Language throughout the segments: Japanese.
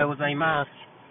ようございます。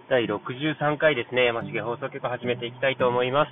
第63回ですね、山重放送局始めていきたいと思います。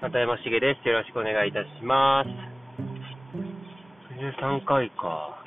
また山重です。よろしくお願いいたします。63回か。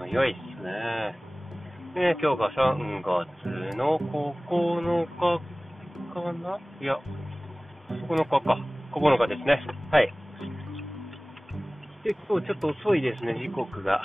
早いっすね。ね今日が3月の9日かな？いや、9日か。9日ですね。はい。結構ちょっと遅いですね、時刻が。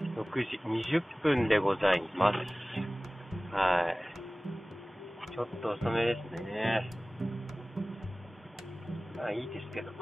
6時20分でございます。はい。ちょっと遅めですね。まあいいですけど。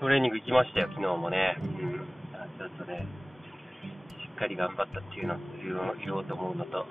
トレーニング行きましたよ、昨日もね。うん。ちょっとね、しっかり頑張ったっていうのを言おうと思うのと、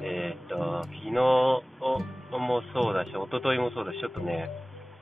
えっ、ー、と、昨日もそうだし、一昨日もそうだし、ちょっとね、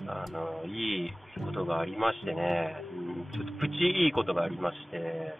あの、いいことがありましてね、うん、ちょっとプチいいことがありまして、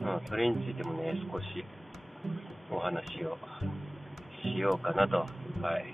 まあ、それについてもね、少しお話をしようかなと、はい、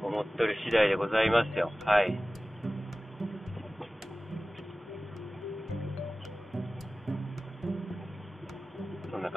思っとる次第でございますよ。はい。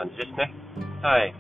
感じですね。はい。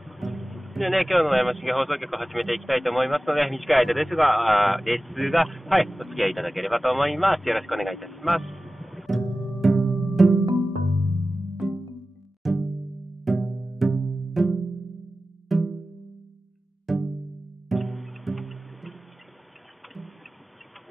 でね、今日の山重放送局を始めていきたいと思いますので、短い間ですが、あですが、はい、お付き合いいただければと思います。よろしくお願いいたします。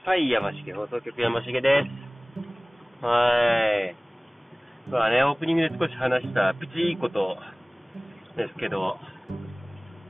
はい、山重放送局山重です。はい。まあね、オープニングで少し話したプチいいことですけど、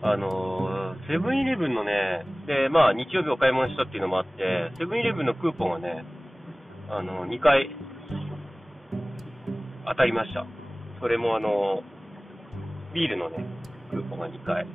あのセブンイレブンのね、で、まあ日曜日お買い物したっていうのもあって、セブンイレブンのクーポンがね、あの、2回当たりました。それもあの、ビールのね、クーポンが2回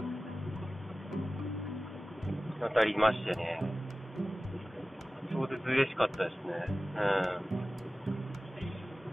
当たりましてね、超絶嬉しかったですね。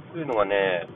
うん。というのがね、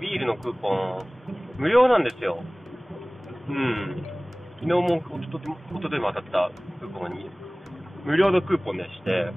ビールのクーポン、無料なんですよ。うん。昨日も、おととおとといも当たったクーポンに、無料のクーポンでして、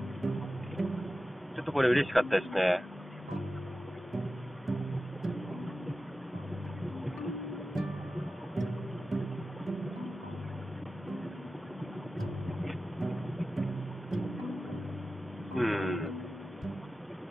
ちょっとこれ嬉しかったですね。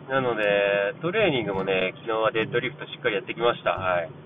なので、トレーニングもね、昨日はデッドリフトしっかりやってきました。はい。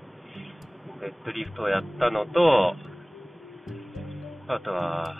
デッドリフトをやったのと、あとは、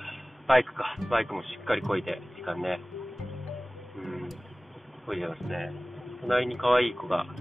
バイクか。バイクもしっかりこいで、時間ね。うん、こいでますね。隣に可愛い子が走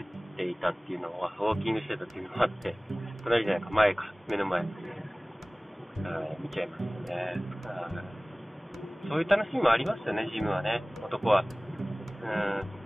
っていたっていうのは、ウォーキングしてたっていうのもあって、隣じゃないか、前か、目の前で、ね、見ちゃいますね。そういう楽しみもありますよね、ジムはね、男は。うん。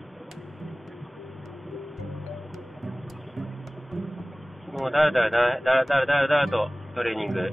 もうだらだらだらだらだらだらだらとトレーニング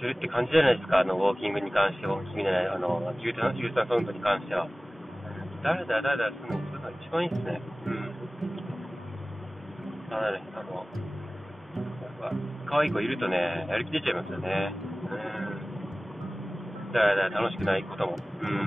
するって感じじゃないですか、あのウォーキングに関して、ウォーキングじゃない、あの有酸有酸素運動に関しては。だらだらだらだらするのそれが一番いいですね。うん。あのね、あの、可愛い子いるとね、やる気出ちゃいますよね。うん。だらだら楽しくないことも。うん。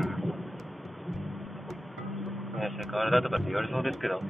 ね、セクハラだとかって言われそうですけど、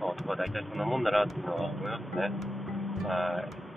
まあ、大体そんなもんだなっていうのは思いますね。はい。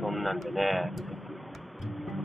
そんなんでね、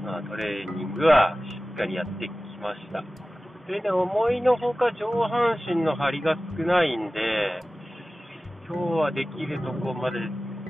まあ、トレーニングはしっかりやってきました。それで思いのほか上半身の張りが少ないんで、今日はできるとこまで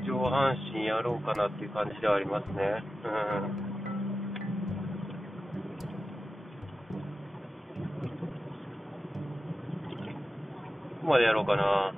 上半身やろうかなっていう感じではありますね。うん。までやろうかな。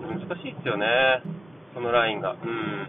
難しいっすよね。そのラインが。うん。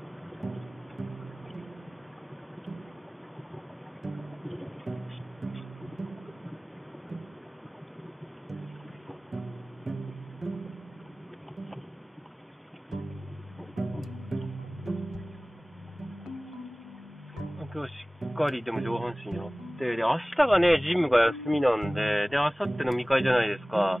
今日しっかりでも上半身やって、で、明日がね、ジムが休みなんで、で、明後日飲み会じゃないですか。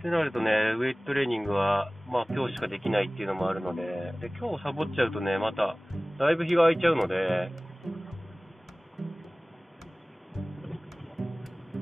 ってなるとね、ウェイトトレーニングは、まあ今日しかできないっていうのもあるので、で、今日サボっちゃうとね、また、だいぶ日が空いちゃうので、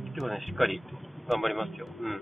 今日はね、しっかり頑張りますよ。うん。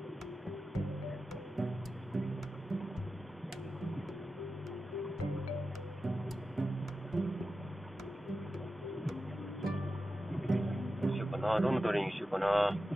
などのトレーニングしようかな。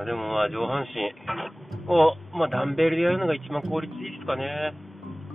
あでもまあ上半身を、まあ、ダンベルでやるのが一番効率いいですかね。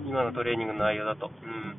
今のトレーニングの内容だと。うん。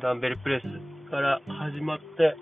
ダンベルプレスから始まって、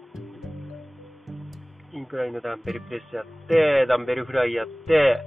インクラインのダンベルプレスやって、ダンベルフライやって、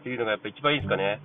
っていうのがやっぱ一番いいですかね。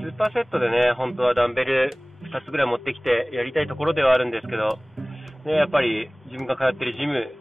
スーパーセットでね、本当はダンベル2つぐらい持ってきてやりたいところではあるんですけど、ね、やっぱり自分が通ってるジム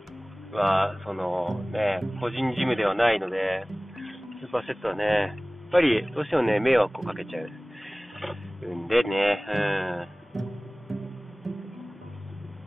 は、そのね、個人ジムではないので、スーパーセットはね、やっぱりどうしてもね、迷惑をかけちゃうんでね、うん。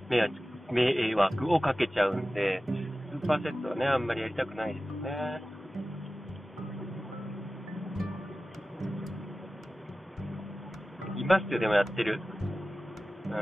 迷惑迷惑をかけちゃうんで、スーパーセットはね、あんまりやりたくないですよね。いますよ、でもやってる。うん。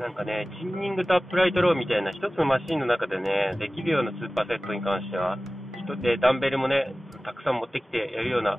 なんかね、チンニングとアップライトローみたいな一つのマシンの中でね、できるようなスーパーセットに関しては、人でダンベルもね、たくさん持ってきてやるような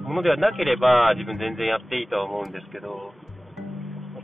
ものではなければ、自分全然やっていいとは思うんですけど、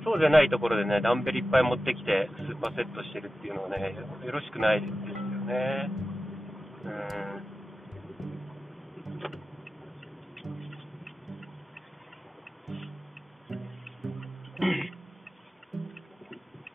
そうじゃないところでね、ダンベルいっぱい持ってきて、スーパーセットしてるっていうのはね、よろしくないですよね。うん。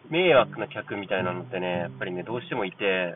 迷惑な客みたいなのってね、やっぱりね、どうしてもいて、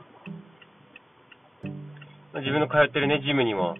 自分の通ってるね、ジムにも、やっ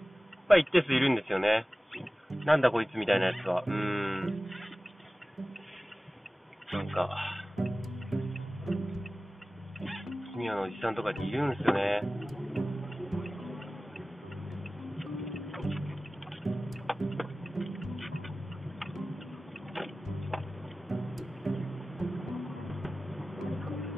ぱり一定数いるんですよね。なんだこいつみたいなやつは。うーん。なんか、奇妙なおじさんとかっているんですよね。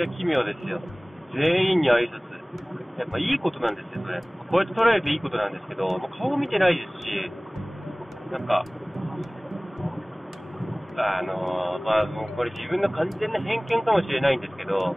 ちゃ奇妙ですよ。全員に挨拶。やっぱいいことなんですよ、それ。こうやって捉えるといいことなんですけど、もう顔見てないですし、なんか、あのー、まあ、もうこれ自分の完全な偏見かもしれないんですけど、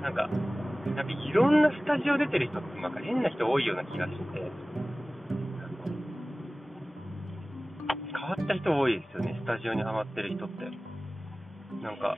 なんか、なんかいろんなスタジオ出てる人って、なんか変な人多いような気がして、変わった人多いですよね、スタジオにハマってる人って。なんか、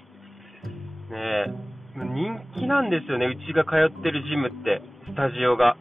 ね、人気なんですよね、うちが通ってるジムって、スタジオが。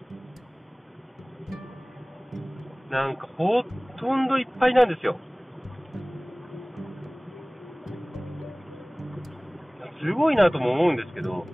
なんか、ほとんどいっぱいなんですよ。すごいなとも思うんですけど、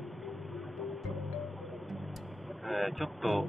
えー、ちょっと、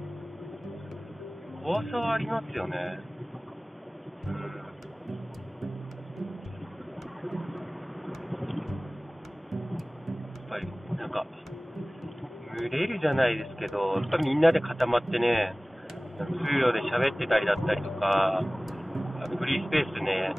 怖さはありますよね。か、群れるじゃないですけど、やっぱみんなで固まってね、通路で喋ってたりだったりとか、フリースペースね、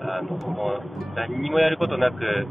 あのもう何にもやることなく、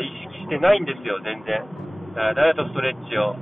意識してないんですよ、全然。だらだらとストレッチを、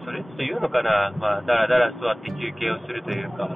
ストレッチというのかな、まあ、だらだら座って休憩をするというか、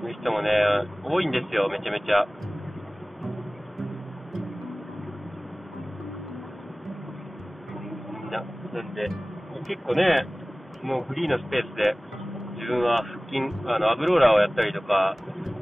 そういう人もね、多いんですよ、めちゃめちゃ。なんで、結構ね、もうフリーのスペースで、自分は腹筋、あの、アブローラーをやったりとか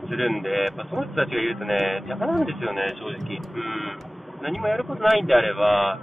するんで、やっぱその人たちがいるとね、邪魔なんですよね、正直。うん。何もやることないんであれば、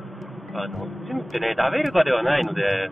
あの、ジムってね、食べる場ではないので、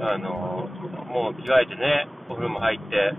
あの、もう着替えてね、お風呂も入って、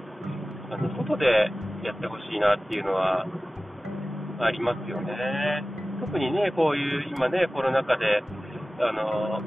あの、外でやってほしいなっていうのはありますよね。特にね、こういう今ね、コロナ禍で、あの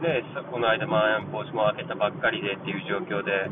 ね、この間、まん延防止も開けたばっかりでっていう状況で、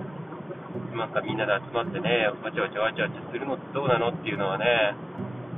なんかみんなで集まってね、わちゃわちゃわちゃわちゃするのってどうなのっていうのはね、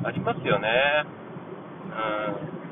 ありますよね。うん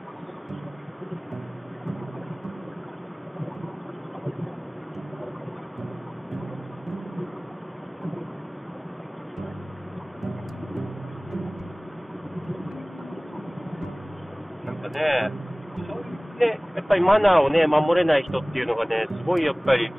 ね、で、やっぱりマナーをね、守れない人っていうのがね、すごいやっぱり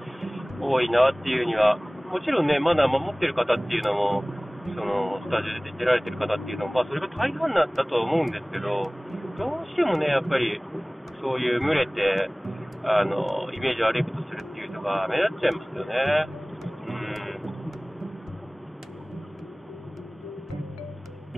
多いなっていうには、もちろんね、マナー守ってる方っていうのも、そのスタジオで出られてる方っていうのも、まあ、それが大半だったとは思うんですけど、どうしてもね、やっぱりそういう群れて、あのイメージ悪いことするっていう人が目立っちゃいますよね。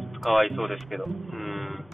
うん。かわいそうですけど。うん。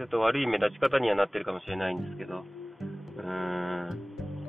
ちょっと悪い目立ち方にはなってるかもしれないんですけど、うーん、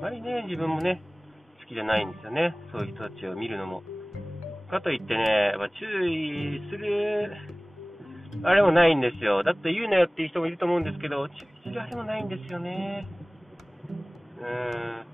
あまりね、自分もね、好きじゃないんですよね、そういう人たちを見るのも。かといってね、ま注意する、あれもないんですよ。だって言うなよっていう人もいると思うんですけど、注意するあれもないんですよね。うーん。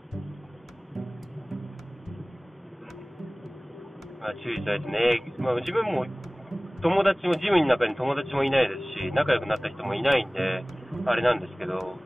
まあ、注意されてね、まあ、自分も友達も、ジムの中に友達もいないですし、仲良くなった人もいないんで、あれなんですけど、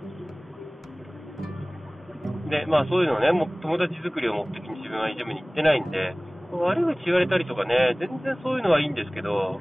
で、まあそういうのね、もう友達作りを目的に自分はジムに行ってないんで、悪口言われたりとかね、全然そういうのはいいんですけど、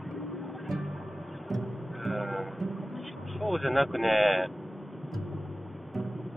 うん、そうじゃなくね、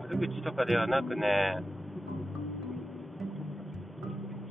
悪口とかではなくね、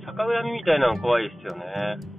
逆恨みみたいなの怖いですよね。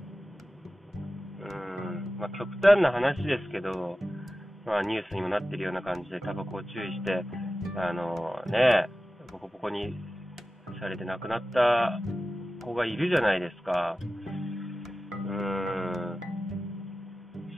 まあ、極端な話ですけど、まあ、ニュースにもなってるような感じで、タバコを注意して、あのね、ボコボコにされて亡くなった子がいるじゃないですか。うーん、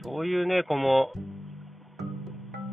そういうね、子も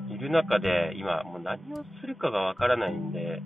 いる中で、今、もう何をするかがわからないんで、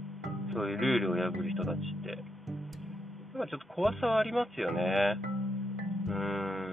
そういうルールを破る人たちって。ちょっと怖さはありますよね。うーん。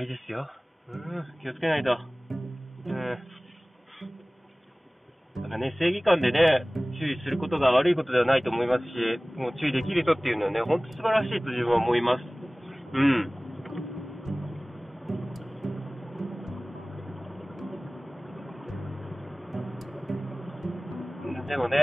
いですよ。うん、気をつけないと。うん。だかね、正義感でね、注意することが悪いことではないと思いますし、もう注意できる人っていうのはね、本当素晴らしいと自分は思います。うん。でもね、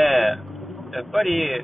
やっぱり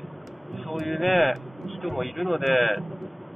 そういうね、人もいるので、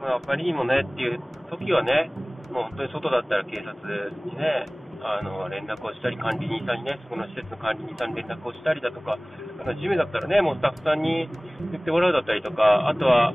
まあ、他にもねっていう時はね、もう本当に外だったら警察にね、あの連絡をしたり、管理人さんにね、そこの施設の管理人さんに連絡をしたりだとか、あの事務だったらね、もうスタッフさんに言ってもらうだったりとか、あとは、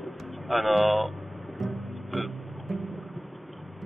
あの、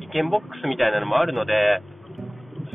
意見ボックスみたいなのもあるので、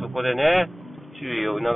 そこでね、注意を促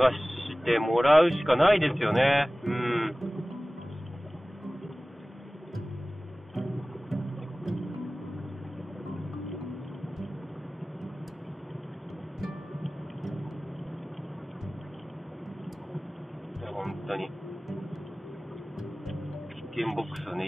してもらうしかないですよね。うん。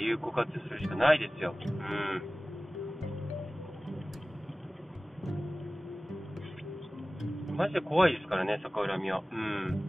有効活用するしかないですよ。うん。マジで怖いですからね、逆恨みは。うん。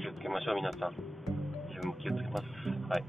気をつけましょう、皆さん。自分も気をつけます。はい。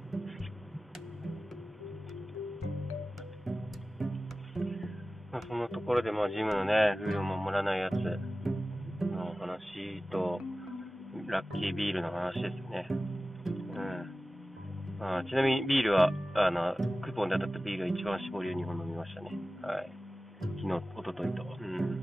まあ、そのところで、まあ、ジムのね、ルールを守らないやつ話と、ラッキービールの話ですね。うん。あ、ちなみにビールは、あの、クーポンで当たったビールは一番搾りを2本飲みましたね。はい。昨日、おとといと。うん。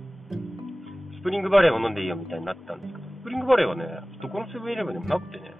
スプリングバレーを飲んでいいよみたいになったんですけど、スプリングバレーはね、どこのセブンイレブンでもなくてね、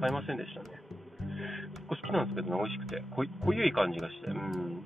買いませんでしたね。結構好きなんですけどね、美味しくて、濃濃ゆい感じがして、うん。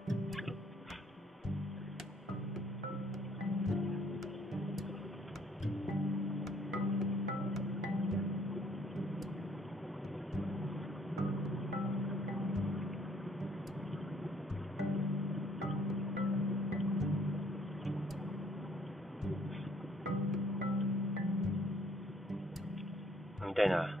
たいな。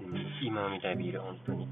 うん、今飲みたいビール、本当に。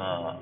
まあ、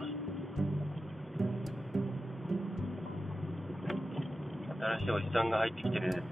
新しいおじさんが入ってきてる、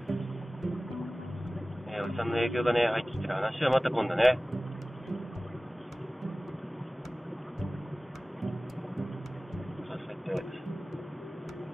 えー、おじさんの影響がね、入ってきてる話はまた今度ね。させて、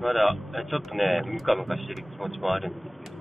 まだ、ちょっとね、ムカムカしてる気持ちもあるんです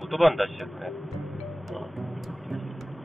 けど、言葉に出しちゃうとね、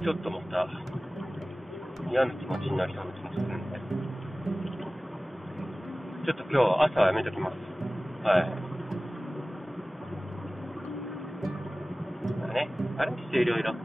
ちょっとまた、嫌な気持ちになりそうな気もするんで。ちょっと今日朝はやめときます。はい。ね、あるんですよ、いろいろ。は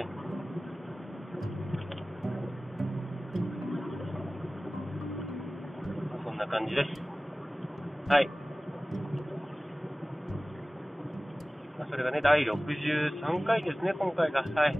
い。そんな感じです。はい。まあ、それがね、第63回ですね、今回が。はい。はい。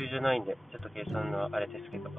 日一周じゃないんで、ちょっと計算のあれですけど、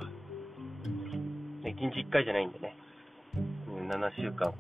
1日1回じゃないんでね、7週間、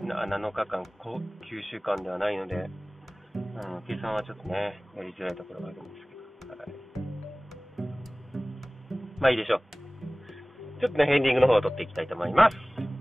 7日間、9週間ではないので、うん、計算はちょっとね、やりづらいところがあるんですけど、はい、まあいいでしょう。ちょっとね、エンディングの方を取っていきたいと思います。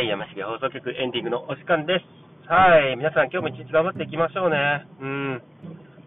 はい、山重放送局エンディングのお時間です。はい、皆さん今日も一日頑張っていきましょうね。うん。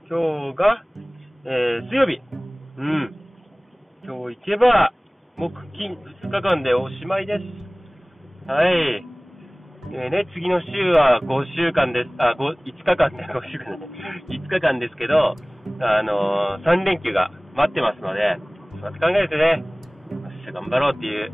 今日が、えー、水曜日。うん。今日行けば、木金2日間でおしまいです。はい。えー、ね、次の週は5週間です。あ、5、5日間ね、5週間ね。5日間ですけど、あのー、3連休が待ってますので、そうやって考えるとね、明日頑張ろうっていう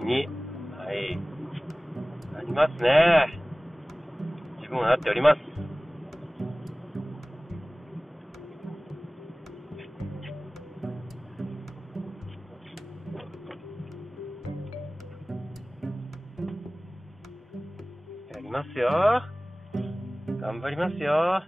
日に、はい、いますね。自分はなっております。やりますよ。頑張りますよ。は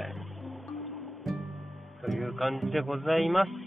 い。という感じでございます。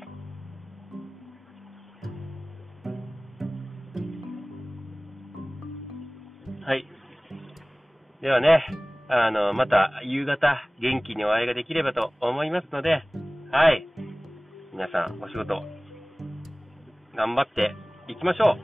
ではね、あの、また夕方、元気にお会いができればと思いますので、はい。皆さん、お仕事、頑張っていきましょ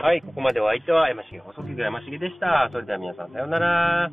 う。はい、ここまでお相手は山重細木山重でした。それでは皆さん、さようなら。